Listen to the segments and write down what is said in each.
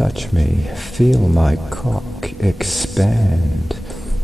Touch me, feel my cock expand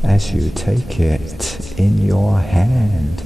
as you take it in your hand,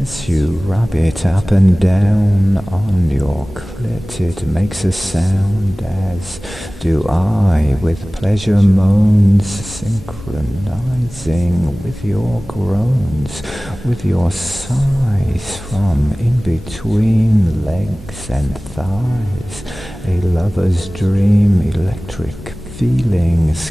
as you rub it up and down on your clit, it makes a sound, as do I, with pleasure moans, synchronizing with your groans, with your sighs from in between legs and thighs, a lover's dream, electric feelings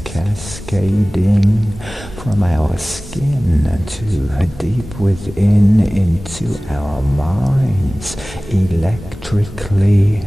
cascading from our skin to deep within into our minds, electrically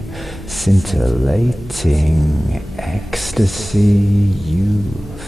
scintillating ecstasy. You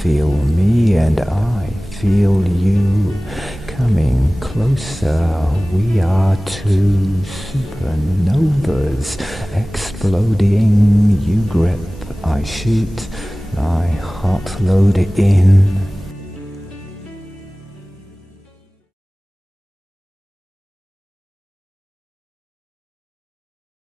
feel me and I feel you coming closer. We are two supernovas exploding. You grip, I shoot. My heart load it in